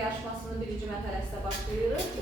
yarışmasının birinci mərhələsində başlayırıq.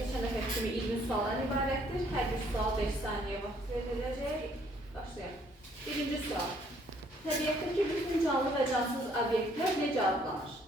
Keçən dəfə kimi 20 sualdan ibarətdir. Hər bir sual 5 saniyə vaxt veriləcək. Başlayaq. Birinci sual. Təbiətdəki bütün canlı və cansız obyektlər necə adlanır?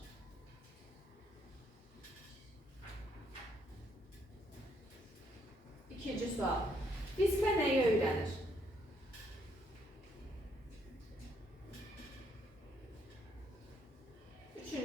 İkinci sual.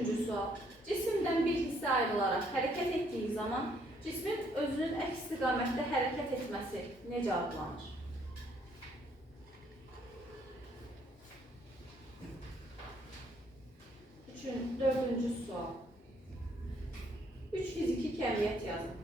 Üçüncü sual. Cisimdən bir hissə ayrılaraq hərəkət etdiyi zaman cismin özünün əks istiqamətdə hərəkət etməsi necə adlanır? Üçün, dördüncü sual. Üç fiziki kəmiyyət yazın.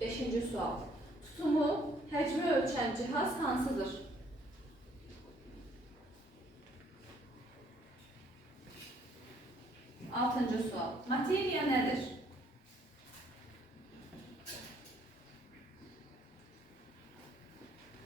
Beşinci sual. Tutumu, həcmi ölçən cihaz hansıdır? Altıncı sual. Materiya nədir?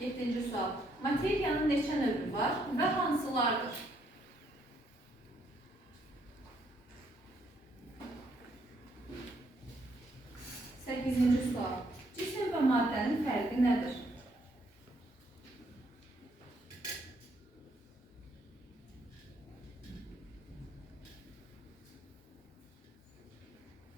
Yeddinci sual. Materiyanın neçə növü var və hansılardır? Səkkizinci sual. Cisim və maddənin fərqi nədir?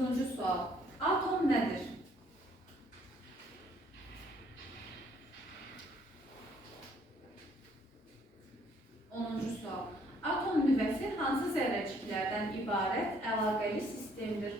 Dokuzuncu sual. Atom nədir? Onuncu sual. Atom nüvəsi hansı zərrəciklərdən ibarət əlaqəli sistemdir?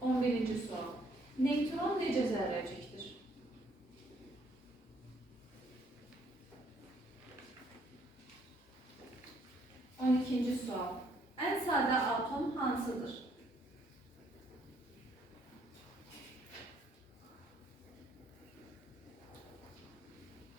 11. sual. Neytron necə zərrəcikdir? On ikinci sual. En sade atom hansıdır?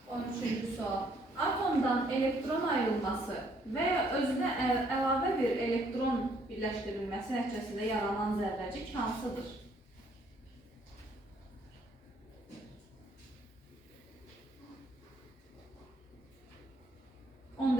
On üçüncü sual. Atomdan elektron ayrılması veya özünə əl- əlavə bir elektron birləşdirilməsi nəticəsində yaranan zərrəcik hansıdır?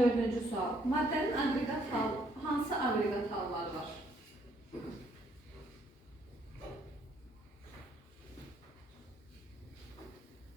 On dördüncü sual. Maddənin aqreqat hal, hansı aqreqat halları var?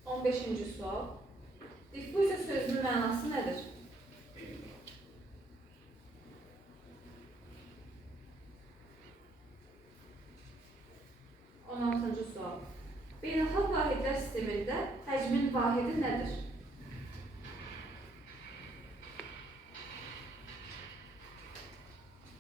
On beşinci sual. Diffuziya sözünün mənası nədir? 16-cı sual. Beynəlxalq vahidlər sistemində həcmin vahidi nədir?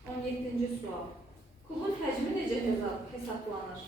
On yeddinci sual. Kubun həcmi necə hesab hesablanır?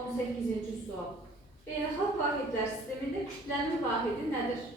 On səkkizinci sual. Beynəlxalq vahidlər sistemində kütlənin vahidi nədir?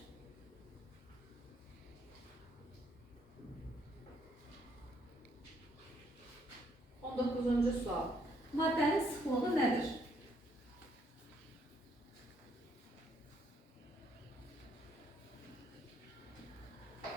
19-cu sual. Maddənin sıxlığı nədir?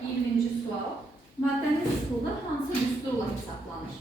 Yirminci sual. Maddənin sıxlığı hansı düsturla hesablanır?